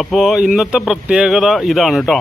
അപ്പോൾ ഇന്നത്തെ പ്രത്യേകത ഇതാണ് കേട്ടോ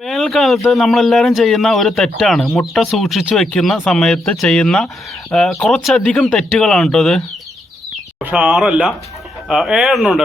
വേനൽക്കാലത്ത് നമ്മളെല്ലാവരും ചെയ്യുന്ന ഒരു തെറ്റാണ്. മുട്ട സൂക്ഷിച്ചു വെക്കുന്ന സമയത്ത് ചെയ്യുന്ന കുറച്ചധികം തെറ്റുകളാണ് കേട്ടോ ഇത്. പക്ഷെ ആറല്ല. ഏഴെണ്ണുണ്ട്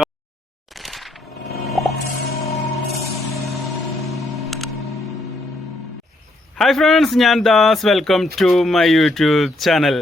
ഹായ് ഫ്രണ്ട്സ് ഞാൻ Das. Welcome to my YouTube channel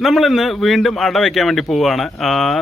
നമ്മളിന്ന് വീണ്ടും അട വയ്ക്കാൻ വേണ്ടി പോവുകയാണ്.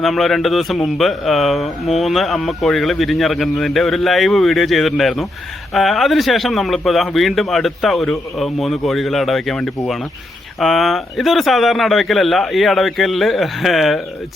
നമ്മൾ രണ്ട് ദിവസം മുമ്പ് മൂന്ന് അമ്മ അമ്മക്കോഴികൾ വിരിഞ്ഞിറങ്ങുന്നതിന്റെ ഒരു ലൈവ് വീഡിയോ ചെയ്തിട്ടുണ്ടായിരുന്നു. അതിനുശേഷം നമ്മളിപ്പോൾ വീണ്ടും അടുത്ത ഒരു മൂന്ന് കോഴികൾ അട വയ്ക്കാൻ വേണ്ടി പോവുകയാണ്. ഇതൊരു സാധാരണ അടവയ്ക്കലല്ല. ഈ അടവയ്ക്കലിൽ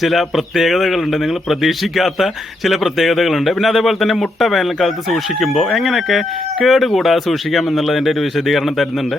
ചില പ്രത്യേകതകളുണ്ട്. നിങ്ങൾ പ്രതീക്ഷിക്കാത്ത ചില പ്രത്യേകതകളുണ്ട്. പിന്നെ അതേപോലെ തന്നെ മുട്ട വേനൽക്കാലത്ത് സൂക്ഷിക്കുമ്പോൾ എങ്ങനെയൊക്കെ കേടുകൂടാതെ സൂക്ഷിക്കാം എന്നുള്ളതിന്റെ ഒരു വിശദീകരണം തരുന്നുണ്ട്.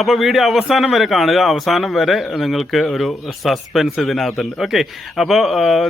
അപ്പോൾ വീഡിയോ അവസാനം വരെ കാണുക. അവസാനം വരെ നിങ്ങൾക്ക് ഒരു സസ്പെൻസ് ഇതിനകത്തുണ്ട്. ഓക്കെ. അപ്പോൾ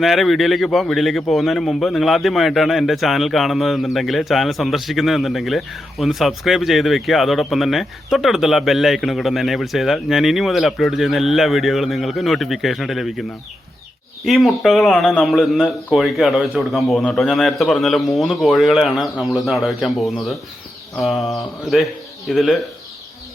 നേരെ വീഡിയോയിലേക്ക് പോകാം. വീഡിയോയിലേക്ക് പോകുന്നതിന് മുമ്പ് നിങ്ങൾ ആദ്യമായിട്ടാണ് എന്റെ ചാനൽ കാണുന്നതെന്നുണ്ടെങ്കിൽ ചാനൽ സന്ദർശിക്കുന്നതെന്നുണ്ടെങ്കിൽ ഒന്ന് സബ്സ്ക്രൈബ് ചെയ്ത് വെക്കുക. അതോടൊപ്പം തന്നെ തൊട്ടടുത്തുള്ള ബെല്ലൈക്കണും കൂടെ ഒന്ന് എനേബിൾ ചെയ്താൽ ഞാൻ ഇനി മുതൽ അപ്ലോഡ് ചെയ്യുന്ന എല്ലാ വീഡിയോകളും നിങ്ങൾക്ക് നോട്ടിഫിക്കേഷനായിട്ട് ലഭിക്കുന്നതാണ്. ഈ മുട്ടകളാണ് നമ്മൾ ഇന്ന് കോഴിക്ക് അടവെച്ച് കൊടുക്കാൻ പോകുന്നത് കേട്ടോ. ഞാൻ നേരത്തെ പറഞ്ഞല്ലോ മൂന്ന് കോഴികളെയാണ് നമ്മൾ ഇന്ന് അടവയ്ക്കാൻ പോകുന്നത്. ഇതേ ഇതിൽ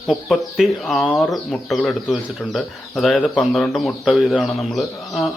മുപ്പത്തി ആറ് മുട്ടകൾ എടുത്തു വെച്ചിട്ടുണ്ട്. അതായത് പന്ത്രണ്ട് മുട്ട വീതമാണ് നമ്മൾ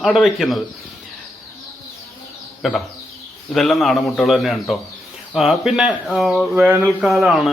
അടവയ്ക്കുന്നത് കേട്ടോ? ഇതെല്ലാം നാടൻ മുട്ടകൾ തന്നെയാണ് കേട്ടോ. പിന്നെ വേനൽക്കാലമാണ്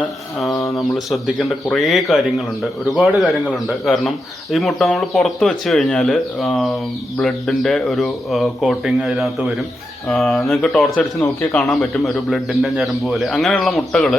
നമ്മൾ ശ്രദ്ധിക്കേണ്ട കുറേ കാര്യങ്ങളുണ്ട്. ഒരുപാട് കാര്യങ്ങളുണ്ട്. കാരണം ഈ മുട്ട നമ്മൾ പുറത്ത് വെച്ച് കഴിഞ്ഞാൽ ബ്ലഡിന്റെ ഒരു കോട്ടിങ് അതിനകത്ത് വരും. നിങ്ങൾക്ക് ടോർച്ച് അടിച്ച് നോക്കിയാൽ കാണാൻ പറ്റും ഒരു ബ്ലഡിന്റെ ഞരമ്പ് പോലെ. അങ്ങനെയുള്ള മുട്ടകൾ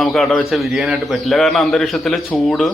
നമുക്ക് അടവെച്ച് വിരിയാനായിട്ട് പറ്റില്ല. കാരണം അന്തരീക്ഷത്തിലെ ചൂട്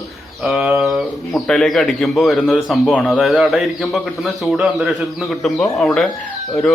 മുട്ടയിലേക്ക് അടിക്കുമ്പോൾ വരുന്ന ഒരു സംഭവമാണ്. അതായത് അടയിരിക്കുമ്പോൾ കിട്ടുന്ന ചൂട് അന്തരീക്ഷത്തിൽ നിന്ന് കിട്ടുമ്പോൾ അവിടെ ഒരു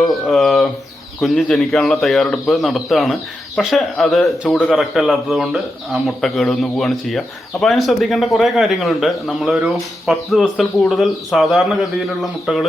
കുഞ്ഞ് ജനിക്കാനുള്ള തയ്യാറെടുപ്പ് നടത്തുകയാണ് പക്ഷേ അത് ചൂട് കറക്റ്റ് അല്ലാത്തത് കൊണ്ട് ആ മുട്ട കേടുവന്ന് പോവുകയാണ് ചെയ്യുക. അപ്പോൾ അതിന് ശ്രദ്ധിക്കേണ്ട കുറേ കാര്യങ്ങളുണ്ട്. നമ്മളൊരു പത്ത് ദിവസത്തിൽ കൂടുതൽ സാധാരണഗതിയിലുള്ള മുട്ടകൾ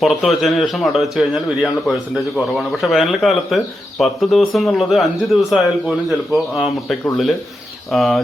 പുറത്ത് വെച്ചതിന് ശേഷം അടവെച്ച് കഴിഞ്ഞാൽ വിരിയാനുള്ള പെർസെന്റേജ് കുറവാണ്. പക്ഷേ വേനൽക്കാലത്ത് പത്ത് ദിവസം എന്നുള്ളത് അഞ്ച് ദിവസം പോലും ചിലപ്പോൾ ആ മുട്ടയ്ക്കുള്ളിൽ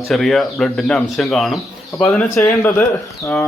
ചെറിയ ബ്ലഡിന്റെ അംശം കാണും. അപ്പോൾ അതിന് ചെയ്യേണ്ടത്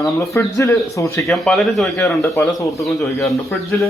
നമ്മൾ ഫ്രിഡ്ജിൽ സൂക്ഷിക്കാം. പലരും ചോദിക്കാറുണ്ട് പല സുഹൃത്തുക്കളും ചോദിക്കാറുണ്ട് ഫ്രിഡ്ജിൽ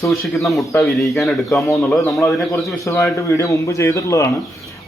സൂക്ഷിക്കുന്ന മുട്ട വിരിയിക്കാൻ എടുക്കാമോ എന്നുള്ളത്? നമ്മൾ അതിനെക്കുറിച്ച് വിശദമായിട്ട് വീഡിയോ മുമ്പ് ചെയ്തിട്ടുള്ളതാണ്.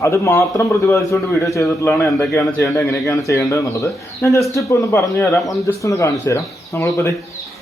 അത് മാത്രം പ്രതിപാദിച്ചുകൊണ്ട് വീഡിയോ ചെയ്തിട്ടുള്ളതാണ് എന്തൊക്കെയാണ് ചെയ്യേണ്ടത് എങ്ങനെയൊക്കെയാണ് ചെയ്യേണ്ടത് എന്നുള്ളത്. ഞാൻ ജസ്റ്റ് ഇപ്പോൾ ഒന്ന് പറഞ്ഞു തരാം. ഒന്ന് ജസ്റ്റ് ഒന്ന് കാണിച്ചു തരാം. നമ്മളിപ്പോൾ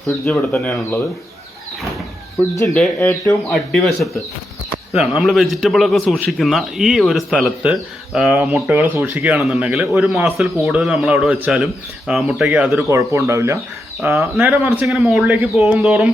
ഫ്രിഡ്ജ് ഇവിടെ തന്നെയാണുള്ളത്. ഫ്രിഡ്ജിന്റെ ഏറ്റവും അടിവശത്ത് ഇതാണ്. നമ്മൾ വെജിറ്റബിളൊക്കെ സൂക്ഷിക്കുന്ന ഈ ഒരു സ്ഥലത്ത് മുട്ടകൾ സൂക്ഷിക്കുകയാണെന്നുണ്ടെങ്കിൽ ഒരു മാസത്തിൽ കൂടുതൽ നമ്മൾ അവിടെ വെച്ചാലും മുട്ടയ്ക്ക് യാതൊരു കുഴപ്പവും ഉണ്ടാവില്ല. നേരെ മറിച്ച് ഇങ്ങനെ മുകളിലേക്ക് പോകും തോറും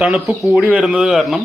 തണുപ്പ് കൂടി വരുന്നത് കാരണം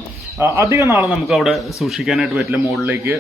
അധിക നാൾ നമുക്ക് അവിടെ സൂക്ഷിക്കാനായിട്ട് പറ്റില്ല മുകളിലേക്ക്.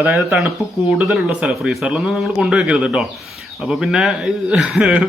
അതായത് തണുപ്പ് കൂടുതലുള്ള സ്ഥലം ഫ്രീസറിലൊന്നും നിങ്ങൾ കൊണ്ടുവയ്ക്കരുത് കേട്ടോ അപ്പോൾ പിന്നെ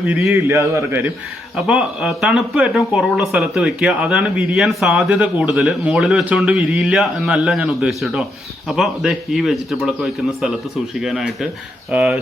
വിരിയില്ല അത് വേറെ കാര്യം. അപ്പോൾ തണുപ്പ് ഏറ്റവും കുറവുള്ള സ്ഥലത്ത് വെക്കുക. അതാണ് വിരിയാൻ സാധ്യത കൂടുതൽ മുകളിൽ വെച്ചുകൊണ്ട് വിരിയില്ല എന്നല്ല ഞാൻ ഉദ്ദേശിച്ചത് കേട്ടോ അപ്പോൾ ദേ ഈ വെജിറ്റബിളൊക്കെ വെക്കുന്ന സ്ഥലത്ത് സൂക്ഷിക്കാനായിട്ട്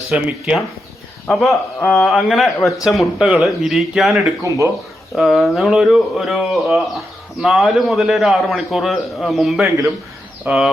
ശ്രമിക്കാം. അപ്പോൾ അങ്ങനെ വെച്ച മുട്ടകൾ വിരിയിക്കാൻ എടുക്കുമ്പോൾ നിങ്ങളൊരു ഒരു നാല് മുതൽ ഒരു ആറ് മണിക്കൂർ മുമ്പെങ്കിലും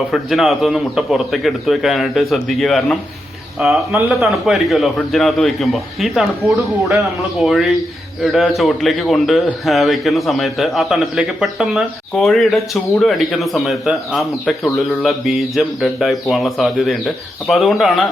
ഫ്രിഡ്ജിനകത്തുനിന്ന് മുട്ട പുറത്തേക്ക് എടുത്തു വെക്കാനായിട്ട് ശ്രദ്ധിക്കുക. കാരണം നല്ല തണുപ്പായിരിക്കുമല്ലോ ഫ്രിഡ്ജിനകത്ത് വെക്കുമ്പോൾ ഈ തണുപ്പോട് കൂടെ നമ്മൾ കോഴിയുടെ ചുവട്ടിലേക്ക് കൊണ്ട് വെക്കുന്ന സമയത്ത് ആ തണുപ്പിലേക്ക് പെട്ടെന്ന് കോഴിയുടെ ചൂട് അടിക്കുന്ന സമയത്ത് ആ മുട്ടയ്ക്കുള്ളിലുള്ള ബീജം ഡെഡായി പോകാനുള്ള സാധ്യതയുണ്ട്. അപ്പോൾ അതുകൊണ്ടാണ്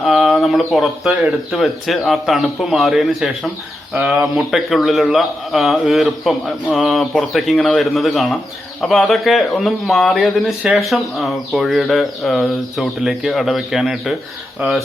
നമ്മൾ പുറത്ത് എടുത്ത് വെച്ച് ആ തണുപ്പ് മാറിയതിന് ശേഷം മുട്ടയ്ക്കുള്ളിലുള്ള ഈർപ്പം പുറത്തേക്ക് ഇങ്ങനെ വരുന്നത് കാണാം. അപ്പോൾ അതൊക്കെ ഒന്ന് മാറിയതിന് ശേഷം കോഴിയുടെ ചുവട്ടിലേക്ക് അടവയ്ക്കാനായിട്ട്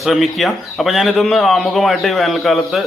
ശ്രമിക്കുക. അപ്പോൾ ഞാനിതൊന്ന് ആമുഖമായിട്ട് ഈ വേനൽക്കാലത്ത്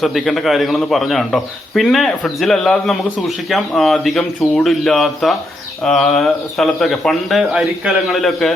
ശ്രദ്ധിക്കേണ്ട കാര്യങ്ങളൊന്ന് പറഞ്ഞു കേട്ടോ. പിന്നെ ഫ്രിഡ്ജിലല്ലാതെ നമുക്ക് സൂക്ഷിക്കാം. അധികം ചൂടില്ലാത്ത സ്ഥലത്തൊക്കെ. പണ്ട് അരിക്കലങ്ങളിലൊക്കെ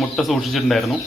മുട്ട സൂക്ഷിച്ചിട്ടുണ്ടായിരുന്നു.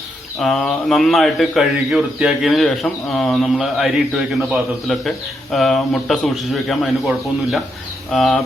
നന്നായിട്ട് കഴുകി വൃത്തിയാക്കിയതിന് ശേഷം നമ്മൾ അരി ഇട്ട് വെക്കുന്ന പാത്രത്തിലൊക്കെ മുട്ട സൂക്ഷിച്ച് വെക്കാം അതിന് കുഴപ്പമൊന്നുമില്ല.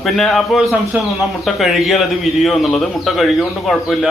പിന്നെ അപ്പോൾ ഒരു സംശയം തോന്നാം മുട്ട കഴുകിയാൽ അത് വിരിയോ എന്നുള്ളത്? മുട്ട കഴുകിയോണ്ട് കുഴപ്പമില്ല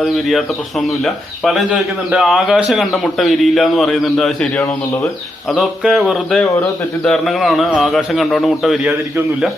അത് വിരിയാത്ത പ്രശ്നമൊന്നുമില്ല. പലരും ചോദിക്കുന്നുണ്ട് ആകാശം കണ്ട മുട്ട വിരിയില്ല എന്ന് പറയുന്നുണ്ട് അത് ശരിയാണോ എന്നുള്ളത്? അതൊക്കെ വെറുതെ ഓരോ തെറ്റിദ്ധാരണകളാണ്. ആകാശം കണ്ടുകൊണ്ട് മുട്ട വിരിയാതിരിക്കൊന്നുമില്ല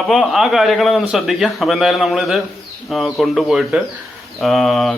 അപ്പോൾ ആ കാര്യങ്ങളെ ഒന്ന് ശ്രദ്ധിക്കുക അപ്പോൾ എന്തായാലും നമ്മളിത് കൊണ്ടുപോയിട്ട്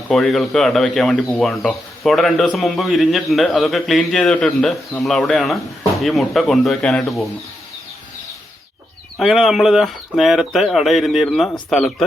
കോഴികൾക്ക് അട വയ്ക്കാൻ വേണ്ടി പോവാണ് കേട്ടോ അപ്പോൾ അവിടെ രണ്ട് ദിവസം മുമ്പ് വിരിഞ്ഞിട്ടുണ്ട്. അതൊക്കെ ക്ലീൻ ചെയ്തിട്ടുണ്ട് നമ്മൾ അവിടെയാണ് ഈ മുട്ട കൊണ്ടുവയ്ക്കാനായിട്ട് പോകുന്നത്. അങ്ങനെ നമ്മളിത് നേരത്തെ അടയിരുന്നിരുന്ന സ്ഥലത്ത്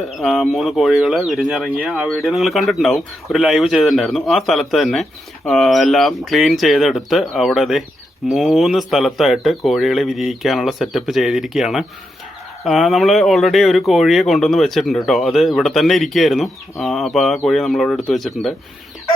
മൂന്ന് കോഴികൾ വിരിഞ്ഞിറങ്ങിയ ആ വീഡിയോ നിങ്ങൾ കണ്ടിട്ടുണ്ടാവും. ഒരു ലൈവ് ചെയ്തിട്ടുണ്ടായിരുന്നു. ആ സ്ഥലത്ത് തന്നെ എല്ലാം ക്ലീൻ ചെയ്തെടുത്ത് അവിടെ മൂന്ന് സ്ഥലത്തായിട്ട് കോഴികളെ വിരിയിക്കാനുള്ള സെറ്റപ്പ് ചെയ്തിരിക്കുകയാണ്. നമ്മൾ ഓൾറെഡി ഒരു കോഴിയെ കൊണ്ടുവന്ന് വെച്ചിട്ടുണ്ട് കേട്ടോ അത് ഇവിടെ തന്നെ ഇരിക്കുകയായിരുന്നു. അപ്പോൾ ആ കോഴിയെ നമ്മളവിടെ എടുത്ത് വെച്ചിട്ടുണ്ട്.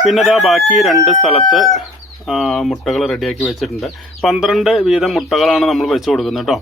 പിന്നെ അതാ ബാക്കി രണ്ട് സ്ഥലത്ത് മുട്ടകൾ റെഡിയാക്കി വെച്ചിട്ടുണ്ട്. പന്ത്രണ്ട് വീതം മുട്ടകളാണ് നമ്മൾ വെച്ച് കൊടുക്കുന്നത് കേട്ടോ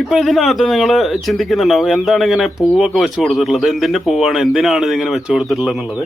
ഇപ്പോൾ ഇതിനകത്ത് നിങ്ങൾ ചിന്തിക്കുന്നുണ്ടാവും എന്താണ് ഇങ്ങനെ പൂവൊക്കെ വെച്ച് കൊടുത്തിട്ടുള്ളത്? എന്തിന്റെ പൂവാണ്? എന്തിനാണ് ഇതിങ്ങനെ വെച്ച് കൊടുത്തിട്ടുള്ളത്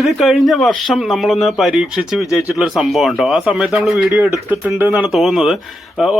ഇത് കഴിഞ്ഞ വർഷം നമ്മളൊന്ന് പരീക്ഷിച്ച് വിജയിച്ചിട്ടുള്ളൊരു സംഭവം ഉണ്ടോ ആ സമയത്ത് നമ്മൾ വീഡിയോ എടുത്തിട്ടുണ്ട് എന്നാണ് തോന്നുന്നത്.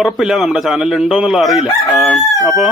ഉറപ്പില്ല നമ്മുടെ ചാനലിൽ ഉണ്ടോ എന്നുള്ളത് അറിയില്ല. അപ്പോൾ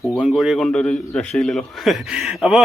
പൂവൻ കോഴിയെ കൊണ്ടൊരു രക്ഷയില്ലല്ലോ. അപ്പോൾ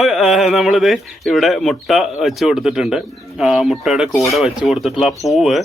നമ്മളിത് ഇവിടെ മുട്ട വെച്ച് കൊടുത്തിട്ടുണ്ട്. മുട്ടയുടെ കൂടെ വെച്ച് കൊടുത്തിട്ടുള്ള ആ പൂവ്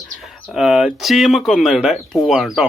ചീമക്കൊന്നയുടെ പൂവാണ് കേട്ടോ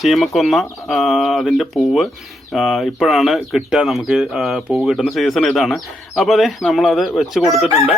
ചീമക്കൊന്ന അതിന്റെ പൂവ് ഇപ്പോഴാണ് കിട്ടുക നമുക്ക് പൂവ് കിട്ടുന്ന സീസൺ ഇതാണ്. അപ്പോൾ അതെ നമ്മളത് വെച്ച് കൊടുത്തിട്ടുണ്ട്.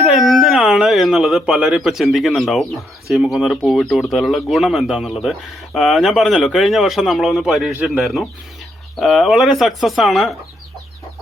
ഇതെന്തിനാണ് എന്നുള്ളത് പലരും ഇപ്പോൾ ചിന്തിക്കുന്നുണ്ടാവും. ചീമക്കൊന്നൊരു പൂവിട്ട് കൊടുത്താലുള്ള ഗുണം എന്താണെന്നുള്ളത് ഞാൻ പറഞ്ഞല്ലോ കഴിഞ്ഞ വർഷം നമ്മളൊന്ന് പരീക്ഷിച്ചിട്ടുണ്ടായിരുന്നു. വളരെ സക്സസ് ആണ്.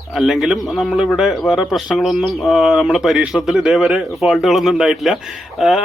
അല്ലെങ്കിലും നമ്മളിവിടെ വേറെ പ്രശ്നങ്ങളൊന്നും നമ്മുടെ പരീക്ഷണത്തിൽ ഇതേവരെ ഫോൾട്ടുകളൊന്നും ഉണ്ടായിട്ടില്ല.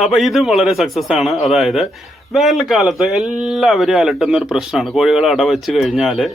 അപ്പോൾ ഇതും വളരെ സക്സസ് ആണ്. അതായത് വേനൽക്കാലത്ത് എല്ലാവരും അലട്ടുന്ന ഒരു പ്രശ്നമാണ്. കോഴികൾ അടവച്ച് കഴിഞ്ഞാൽ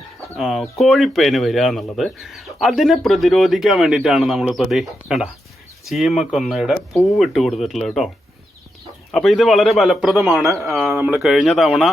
കോഴിപ്പേന് വരിക എന്നുള്ളത്. അതിനെ പ്രതിരോധിക്കാൻ വേണ്ടിയിട്ടാണ് നമ്മളിപ്പോൾ ദേ കണ്ട ചീമക്കൊന്നയുടെ പൂവിട്ട് കൊടുത്തിട്ടുള്ളത് കേട്ടോ. അപ്പോൾ ഇത് വളരെ ഫലപ്രദമാണ്. നമ്മൾ കഴിഞ്ഞ തവണ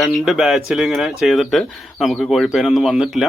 രണ്ട് ബാച്ചിൽ ഇങ്ങനെ ചെയ്തിട്ട് നമുക്ക് കോഴിപ്പേനൊന്നും വന്നിട്ടില്ല.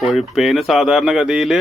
കോഴിപ്പേന് സാധാരണഗതിയിൽ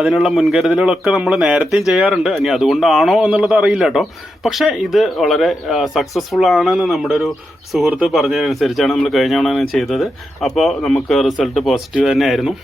അതിനുള്ള മുൻകരുതലുകളൊക്കെ നമ്മൾ നേരത്തെയും ചെയ്യാറുണ്ട്. ഇനി അതുകൊണ്ടാണോ എന്നുള്ളത് അറിയില്ല കേട്ടോ. പക്ഷേ ഇത് വളരെ സക്സസ്ഫുൾ ആണെന്ന് നമ്മുടെ ഒരു സുഹൃത്ത് പറഞ്ഞതിനനുസരിച്ചാണ് നമ്മൾ കഴിഞ്ഞ തവണ ചെയ്തത്. അപ്പോൾ നമുക്ക് റിസൾട്ട് പോസിറ്റീവ് തന്നെയായിരുന്നു.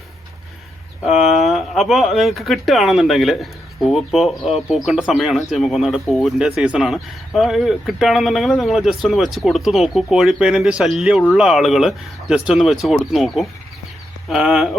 അപ്പോൾ നിങ്ങൾക്ക് കിട്ടുകയാണെന്നുണ്ടെങ്കിൽ പൂവിപ്പോൾ പൂക്കേണ്ട സമയമാണ് ചേമക്കൊന്നയുടെ പൂവിന്റെ സീസണാണ്. കിട്ടുകയാണെന്നുണ്ടെങ്കിൽ നിങ്ങൾ ജസ്റ്റ് ഒന്ന് വെച്ച് കൊടുത്തു നോക്കൂ. കോഴിപ്പേനിന്റെ ശല്യം ഉള്ള ആളുകൾ ജസ്റ്റ് ഒന്ന് വെച്ച് കൊടുത്തു നോക്കൂ.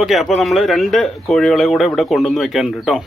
ഓക്കെ അപ്പോൾ നമ്മൾ രണ്ട് കോഴികളെ കൂടെ ഇവിടെ കൊണ്ടുവന്ന് വെക്കാനുണ്ട് കേട്ടോ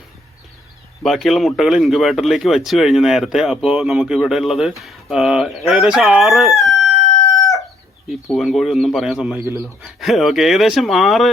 ബാക്കിയുള്ള മുട്ടകൾ ഇൻക്യുബേറ്ററിലേക്ക് വെച്ച് കഴിഞ്ഞു നേരത്തെ. അപ്പോൾ നമുക്ക് ഇവിടെ ഉള്ളത് ഏകദേശം ആറ് ഈ പൂവൻ കോഴി ഒന്നും പറയാൻ സമ്മതിക്കില്ലല്ലോ. ഓക്കെ ഏകദേശം ആറ്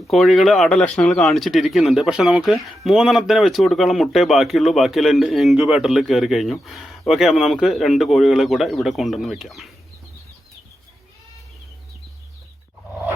കോഴികൾ അടലക്ഷണങ്ങൾ കാണിച്ചിട്ടിരിക്കുന്നുണ്ട്. പക്ഷെ നമുക്ക് മൂന്നെണ്ണത്തിന് വെച്ച് കൊടുക്കാനുള്ള മുട്ടയെ ബാക്കിയുള്ളൂ. ബാക്കിയുള്ള ഇൻക്യുബേറ്ററിൽ കയറി കഴിഞ്ഞു. ഓക്കെ അപ്പോൾ നമുക്ക് രണ്ട് കോഴികളെ കൂടെ ഇവിടെ കൊണ്ടുവന്ന് വെക്കാം.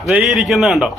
ദേ കണ്ടോ?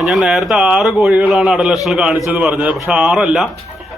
ഞാൻ നേരത്തെ ആറ് കോഴികളാണ് അടലക്ഷണം കാണിച്ചെന്ന് പറഞ്ഞത്. പക്ഷെ ആറല്ല.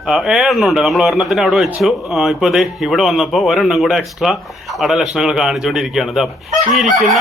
ആ, ഏഴെണ്ണം ഉണ്ട് നമ്മൾ ഒരെണ്ണത്തിന് അവിടെ വെച്ചു. ഇപ്പോൾ ദേ ഇവിടെ വന്നപ്പോൾ ഒരെണ്ണം കൂടെ എക്സ്ട്രാ അടലക്ഷണങ്ങൾ കാണിച്ചുകൊണ്ടിരിക്കുകയാണ്. ഇതാ ഈ ഇരിക്കുന്ന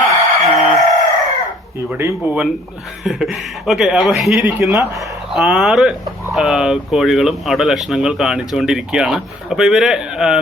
ഇവിടെയും പൂവൻ. ഓക്കെ അപ്പോൾ ഈ ഇരിക്കുന്ന ആറ് കോഴികളും അടലക്ഷണങ്ങൾ കാണിച്ചുകൊണ്ടിരിക്കുകയാണ്. അപ്പോൾ ഇവരെ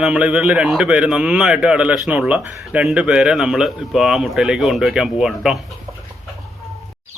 നമ്മൾ ഇവരിൽ രണ്ട് പേര് നന്നായിട്ട് അടലക്ഷണമുള്ള രണ്ട് പേരെ നമ്മൾ ഇപ്പോൾ ആ മുട്ടയിലേക്ക് കൊണ്ടുവയ്ക്കാൻ പോവാണ് കേട്ടോ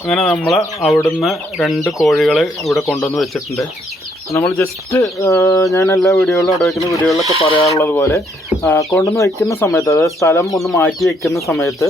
അങ്ങനെ നമ്മൾ അവിടുന്ന് രണ്ട് കോഴികളെ ഇവിടെ കൊണ്ടുവന്ന് വെച്ചിട്ടുണ്ട്. നമ്മൾ ജസ്റ്റ് ഞാൻ എല്ലാ വീഡിയോകളിലും അവിടെ വയ്ക്കുന്ന വീഡിയോകളിലൊക്കെ പറയാറുള്ളത് പോലെ കൊണ്ടുവന്ന് വയ്ക്കുന്ന സമയത്ത് അതായത് സ്ഥലം ഒന്ന് മാറ്റി വയ്ക്കുന്ന സമയത്ത്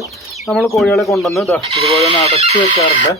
നമ്മൾ കോഴികളെ കൊണ്ടുവന്ന് ദാ ഇതുപോലെ ഒന്ന് അടച്ച് വെക്കാറുണ്ട്.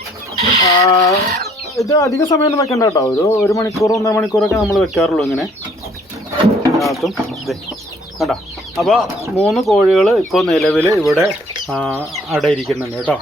ഇത് അധിക സമയമൊന്നും വെക്കണ്ട കേട്ടോ. ഒരു ഒരു മണിക്കൂർ ഒന്നര മണിക്കൂറൊക്കെ നമ്മൾ വെക്കാറുള്ളൂ ഇങ്ങനെ. അതിനകത്തും ഇതേ കണ്ട? അപ്പോൾ മൂന്ന് കോഴികൾ ഇപ്പോൾ നിലവിൽ ഇവിടെ അടയിരിക്കുന്നുണ്ട് കേട്ടോ.